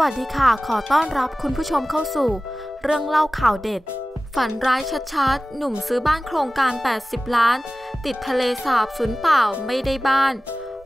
วัสดีค่ะ ขอต้อนรับคุณผู้ชมเข้าสู่ เรื่องเล่าข่าวเด็ด ฝันร้ายชัดๆ หนุ่มซื้อบ้านโครงการ 80 ล้าน ติดทะเลสาบสูญเปล่าไม่ได้บ้าน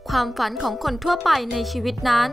ความฝันของคนทั่วไปในชีวิตนั้น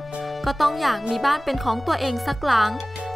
ก็ต้องอยากมีบ้านเป็นของตัวเองสักหลัง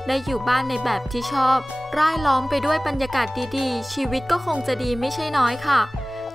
ได้อยู่บ้านในแบบที่ชอบ ร่ายล้อมไปด้วยบรรยากาศดีๆ ชีวิตก็คงจะดีไม่ใช่น้อยค่ะ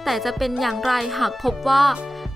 แต่จะเป็นอย่างไรหากพบว่า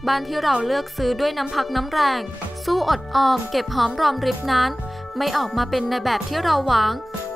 บ้านที่เราเลือกซื้อด้วยน้ำพักน้ำแรง สู้อดออมเก็บหอมรอมริบนั้น ไม่ออกมาเป็นในแบบที่เราหวัง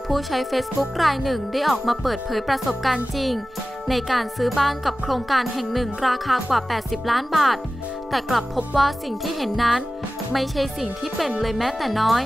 ผู้ใช้ Facebook รายหนึ่งได้ออกมาเปิดเผยประสบการณ์จริง ในการซื้อบ้านกับโครงการแห่งหนึ่งราคากว่า 80 ล้านบาท แต่กลับพบว่าสิ่งที่เห็นนั้น ไม่ใช่สิ่งที่เป็นเลยแม้แต่น้อย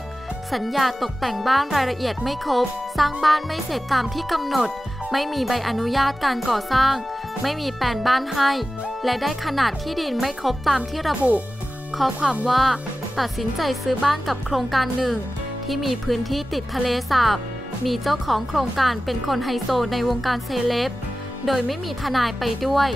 สัญญาตกแต่งบ้านรายละเอียดไม่ครบ สร้างบ้านไม่เสร็จตามที่กำหนด ไม่มีใบอนุญาตการก่อสร้าง ไม่มีแปลนบ้านให้ และได้ขนาดที่ดินไม่ครบตามที่ระบุ ข้อความว่าตัดสินใจซื้อบ้านกับโครงการหนึ่ง ที่มีพื้นที่ติดทะเลสาบ มีเจ้าของโครงการเป็นคนไฮโซในวงการเซเลบ โดยไม่มีทนายไปด้วย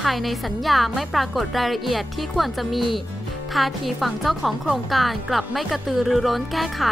ภายในสัญญาไม่ปรากฏรายละเอียดที่ควรจะมีท่าทีฝั่งเจ้าของโครงการกลับไม่กระตือรือร้นแก้ไข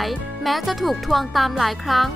แม้จะถูกทวงตามหลายครั้ง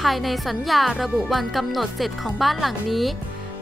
ภายในสัญญาระบุวันกำหนดเสร็จของบ้านหลังนี้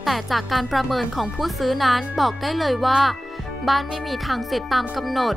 แต่จากการประเมินของผู้ซื้อนั้นบอกได้เลยว่า บ้านไม่มีทางเสร็จตามกำหนด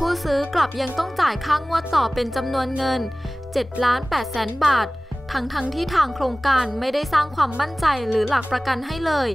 ผู้ซื้อกลับยังต้องจ่ายค่างวดต่อเป็นจำนวนเงิน7ล้าน8แสนบาท ทั้งทั้งที่ทางโครงการไม่ได้สร้างความมั่นใจหรือหลักประกันให้เลย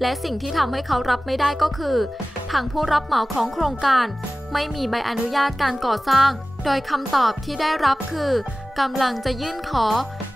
และสิ่งที่ทำให้เขารับไม่ได้ก็คือ ทางผู้รับเหมาของโครงการ ไม่มีใบอนุญาตการก่อสร้าง โดยคำตอบที่ได้รับคือกำลังจะยื่นขอ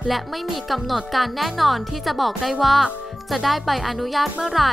และไม่มีกำหนดการแน่นอนที่จะบอกได้ว่า จะได้ใบอนุญาตเมื่อไหร่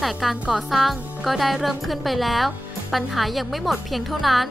แต่การก่อสร้างก็ได้เริ่มขึ้นไปแล้ว ปัญหายังไม่หมดเพียงเท่านั้น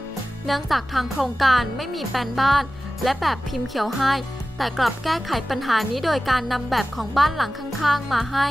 เนื่องจากทางโครงการไม่มีแปลนบ้าน และแบบพิมพ์เขียวให้ แต่กลับแก้ไขปัญหานี้โดยการนำแบบของบ้านหลังข้างๆ มาให้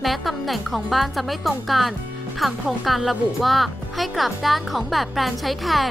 แม้ตำแหน่งของบ้านจะไม่ตรงกัน ทางโครงการระบุว่าให้กลับด้านของแบบแปลนใช้แทน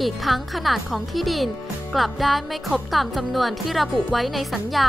อีกทั้งขนาดของที่ดิน กลับได้ไม่ครบตามจำนวนที่ระบุไว้ในสัญญา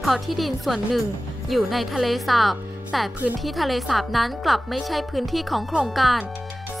เพราะที่ดินส่วนหนึ่ง อยู่ในทะเลสาบแต่พื้นที่ทะเลสาบนั้นกลับไม่ใช่พื้นที่ของโครงการ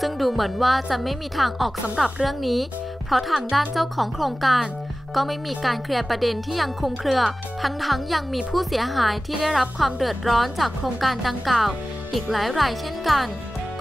ซึ่งดูเหมือนว่าจะไม่มีทางออกสำหรับเรื่องนี้ เพราะทางด้านเจ้าของโครงการ ก็ไม่มีการเคลียร์ประเด็นที่ยังคลุมเครือ ทั้งๆงยังมีผู้เสียหายที่ได้รับความเดือดร้อนจากโครงการดังกล่าว อีกหลายรายเช่นกัน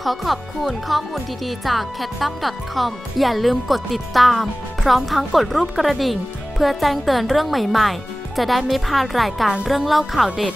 ขอขอบคุณข้อมูลดีๆ จาก c a t t u m c o m อย่าลืมกดติดตาม พร้อมทั้งกดรูปกระดิ่ง เพื่อแจ้งเตือนเรื่องใหม่ๆ จะได้ไม่พลาดรายการเรื่องเล่าข่าวเด็ด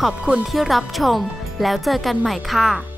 ขอบคุณที่รับชม แล้วเจอกันใหม่ค่ะ